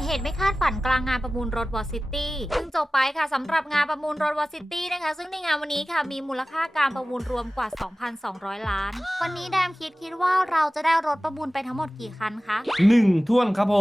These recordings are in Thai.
ดเหตุไม่คาดฝันกลางงานประมูลรถวอซิตี้ซึ่งจบไปค่ะสำหรับงานประมูลรถวอซิตี้นะคะ ซึ่งในงานวันนี้ค่ะมีมูลค่าการประมูลรวมกว่า 2,200 ล้าน วันนี้แดมคิดคิดว่าเราจะได้รถประมูลไปทั้งหมดกี่คันคะ หนึ่งท่วนครับผ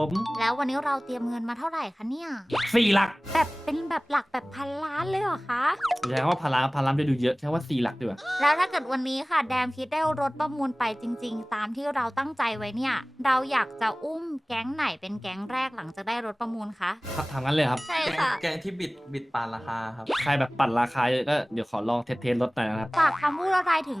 ม แล้ววันนี้เราเตรียมเงินมาเท่าไหร่คะเนี่ย สี่หลัก แบบเป็น แบบหลักแบบพันล้านเลยเหรอคะใช้คำว่าพารามพารามจะดูเยอะใช้ว่าสี่หลักดีกว่าแล้วถ้าเกิดวันนี้ค่ะ แดมคิดได้รถประมูลไปจริง ๆ ตามที่เราตั้งใจไว้เนี่ย เราอยากจะอุ้มแก๊งไหนเป็นแก๊งแรกหลังจากได้รถประมูลคะ ครับทำงั้นเลยครับ ใช่แกงค่ะ แกงที่บิดบิดปานราคาครับ ใครแบบปั่นราคาเยอะก็เดี๋ยวขอลองเทสเทสรถหน่อยนะครับ ฝากคำพูดอะไรถึง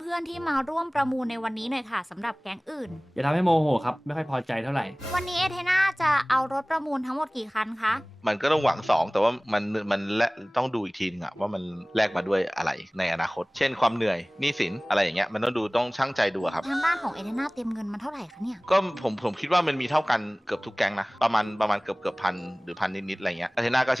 เพื่อนๆที่มาร่วมประมูลในวันนี้หน่อยค่ะสำหรับแก๊งอื่น อย่าทำให้โมโหครับ ไม่ค่อยพอใจเท่าไหร่ วันนี้เอเทนาจะเอารถประมูลทั้งหมดกี่คันคะ มันก็ต้องหวังสองแต่ว่ามันมันและต้องดูอีกทีนึงอะว่ามันแลกมาด้วยอะไรในอนาคต เช่นความเหนื่อยหนี้สินอะไรอย่างเงี้ยมันต้องดูต้องช่างใจดูอะครับ ทางด้านของเอเทนาเตรียมเงินมาเท่าไหร่คะเนี่ย ก็ผมผมคิดว่ามันมีเท่ากันเกือบทุกแก๊งนะประมาณประมาณเกือบเกือบพันหรือพันนิดๆอะไรเงี้ยอาเทน่าก็เ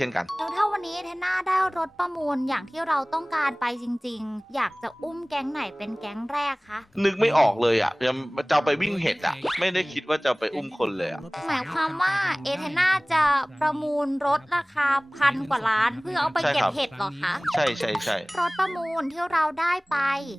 ช่นกัน แล้วถ้าวั นนี้เอเทนาได้รถประมูลอย่างที่เราต้องการไปจริง ๆ อยากจะอุ้มแก๊งไหนเป็นแก๊งแรกคะนึกไม่ออกเลยอะยังจะเอาไปวิ่งเห็ดอะไม่ได้คิดว่าจะเอาไปอุ้มคนเลยอะหมายความว่าเอเทนาจะประมูลรถราคาพันกว่าล้าน เพื่อเอาไปเก็บเห็ดเหรอคะใช่ใช่ใช่รถประมูลที่เราได้ไป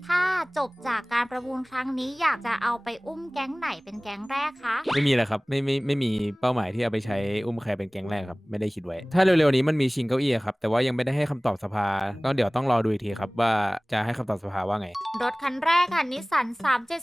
ถ้าจบจากการประมูลครั้งนี้อยากจะเอาไปอุ้มแก๊งไหนเป็นแก๊งแรกคะ ไม่มีแล้วครับไม่ไม่ไม่มีเป้าหมายที่เอาไปใช้อุ้มใครเป็นแก๊งแรกครับไม่ได้คิดไว้ ถ้าเร็วๆนี้มันมีชิงเก้าอี้อะครับแต่ว่ายังไม่ได้ให้คำตอบสภาก็เดี๋ยวต้องรอดูอีกทีครับว่าจะให้คำตอบสภาว่าไง รถคันแรกค่ะนิสสัน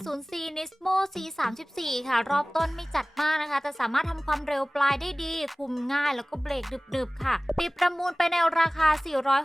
3704 Nismo C34 ค่ะ รอบต้นไม่จัดมากนะคะ แต่สามารถทำความเร็วปลายได้ดี คุมง่ายแล้วก็เบรกดึบๆ ค่ะ ปิดประมูลไปในราคา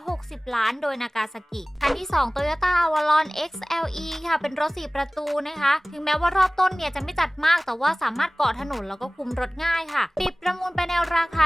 460 ล้าน โดยนากาซากิ คันที่ 2 Toyota Avalon XLE ค่ะ เป็นรถ 4 ประตูนะคะ ถึงแม้ว่ารอบต้นเนี่ยจะไม่จัดมาก แต่ว่าสามารถเกาะถนนแล้วก็คุมรถง่ายค่ะ ปิดประมูลไปในราคา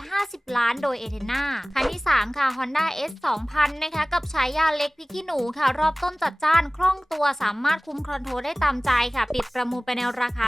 750 ล้าน โดยเอเทนาคันที่ 3 ค่ะ Honda S 2000นะคะ กับฉายาเล็กพริกขี้หนูค่ะ รอบต้นจัดจ้าน คล่องตัวสามารถคุมคอนโทรลได้ตามใจค่ะ ปิดประมูลไปในราคา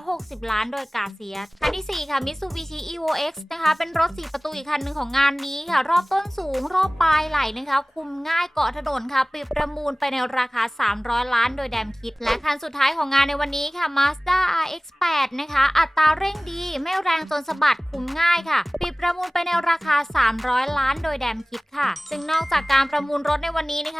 460 ล้านโดยกาเซียสคันที่ 4 ค่ะ Mitsubishi Evo X นะคะ เป็นรถ 4 ประตูอีกคันหนึ่งของงานนี้ค่ะ รอบต้นสูง รอบปลายไหลนะคะ คุมง่ายเกาะถนนค่ะ ปิดประมูลไปในราคา 300 ล้านโดยแดมคิด และคันสุดท้ายของงานในวันนี้ค่ะ Mazda RX-8 นะคะ อัตราเร่งดี ไม่แรงจนสะบัด คุมง่ายค่ะ ปิดประมูลไปในราคา 300ล้านโดยแดมคิดค่ะ ซึ่งนอกจากการประมูลรถในวันนี้นะค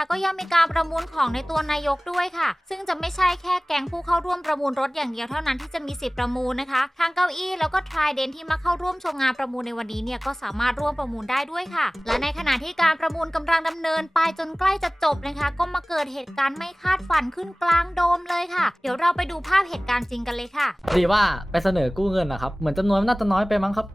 ะ ก็ยังมีการประมูลของในตัวนายกด้วยค่ะ ซึ่งจะไม่ใช่แค่แก๊งผู้เข้าร่วมประมูลรถอย่างเดียวเท่านั้นที่จะมีสิทธิประมูลนะคะ ทางเก้าอี้แล้วก็ทรายเดนที่มาเข้าร่วมชมงานประมูลในวันนี้เนี่ยก็สามารถร่วมประมูลได้ด้วยค่ะ และในขณะที่การประมูลกำลังดำเนินไปจนใกล้จะจบนะคะ ก็มาเกิดเหตุการณ์ไม่คาดฝันขึ้นกลางโดมเลยค่ะ เดี๋ยวเราไปดูภาพเหตุการณ์จริงกันเลยค่ะดีว่าไปเสนอกู้เงินนะครับเหมือนจำนวนน่าจะน้อยไปมั้งครับ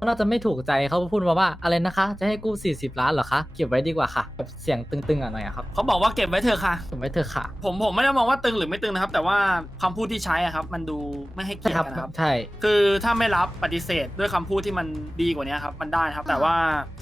น่าจะไม่ถูกใจเขาพูดมาว่าอะไรนะคะ จะให้กู้40 ล้านเหรอคะ เก็บไว้ดีกว่าค่ะแบบเสียงตึงๆอะหน่อยอะครับเขาบอกว่าเก็บไว้เถอะค่ะเก็บไว้เถอะค่ะผมผมไม่ได้มองว่าตึงหรือไม่ตึงนะครับ แต่ว่าคำพูดที่ใช้อะครับ มันดูไม่ให้เกีใช่ยรครับติกันนะครับ ใช่ คือถ้าไม่รับปฏิเสธด้วยคำพูดที่มันดีกว่านี้ครับ มันได้ครับ แต่ว่า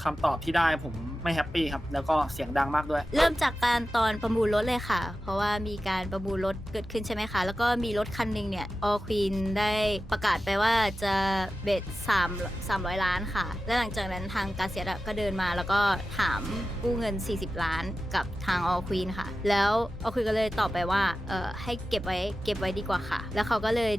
คำตอบที่ได้ผมไม่แฮปปี้ครับ แล้วก็เสียงดังมากด้วย เริ่มจากการตอนประมูลรถเลยค่ะ เพราะว่ามีการประมูลรถเกิดขึ้นใช่ไหมคะ แล้วก็มีรถคันหนึ่งเนี่ยออควีนได้ประกาศไปว่าจะเบ็ด3 300 ล้านค่ะ และหลังจากนั้นทางกาเซียก็เดินมา แล้วก็ถามกู้เงิน 40 ล้านกับทางออควีนค่ะ แล้วออควีนก็เลยตอบไปว่าเออให้เก็บไว้เก็บไว้ดีกว่าค่ะ แล้วเขาก็เลย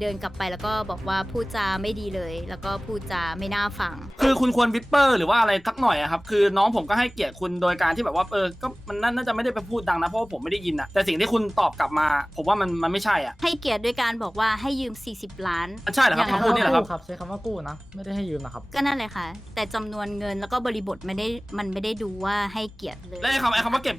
เดินกลับไปแล้วก็บอกว่าพูดจาไม่ดีเลย แล้วก็พูดจาไม่น่าฟัง คือคุณควรวิปเปอร์หรือว่าอะไรสักหน่อยอะครับ คือน้องผมก็ให้เกียรติคุณโดยการที่แบบว่าเออก็มันน่าน่าจะไม่ได้ไปพูดดังนะเพราะว่าผมไม่ได้ยินนะแต่สิ่งที่คุณตอบกลับมา ผมว่ามันมันไม่ใช่อะให้เกียรติด้วยการบอกว่าให้ยืม 40 ล้าน ใช่เหรอครับอย่างนั้นคำพูดนี่แหละครับกู้ครับ ใช้คำว่ากู้นะ ไม่ได้ให้ยืมนะครับ ก็นั่นเลยค่ะ แต่จำนวนเงินแล้วก็บริบทไม่ได้มันไม่ได้ดูว่าให้เกียรติเลย แล้วไอ้คำไอ้คำว่าเก็บ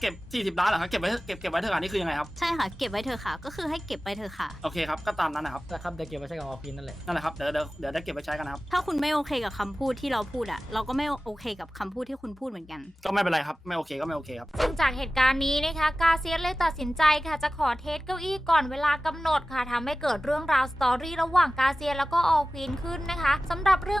เก็บ40ล้านเหรอครับเก็บไว้เก็บเก็บไว้เถอะค่ะนี่คือยังไงครับใช่ค่ะ เก็บไว้เถอะค่ะ ก็คือให้เก็บไว้เถอะค่ะ โอเคครับก็ตามนั้นนะครับนะครับเดี๋ยวเก็บไว้ใช้กับออฟฟิศนั่นแหละ นั่นแหละครับเดี๋ยวเดี๋ยวเดี๋ยวได้เก็บไว้ใช้กันนะครับ ถ้าคุณไม่โอเคกับคำพูดที่เราพูดอะเราก็ไม่โอเคกับคำพูดที่คุณพูดเหมือนกันก็ไม่เป็นไรครับไม่โอเคก็ไม่โอเคครับ ซึ่งจากเหตุการณ์นี้นะคะ กาเซียสเลยตัดสินใจค่ะ จะขอเทสเก้าอี้ก่อนเวลากำหนดค่ะทำให้เกิดเรื่องราวสตอรี่ระหว่างกาเซียสแล้วก็ออลควีนขึ้นนะคะสำหรับเรื่อ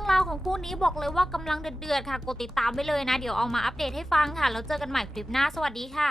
งราวของคู่นี้บอกเลยว่ากำลังเดือดๆค่ะ กดติดตามไปเลยนะ เดี๋ยวเอามาอัปเดตให้ฟังค่ะ แล้วเจอกันใหม่คลิปหน้าสวัสดีค่ะ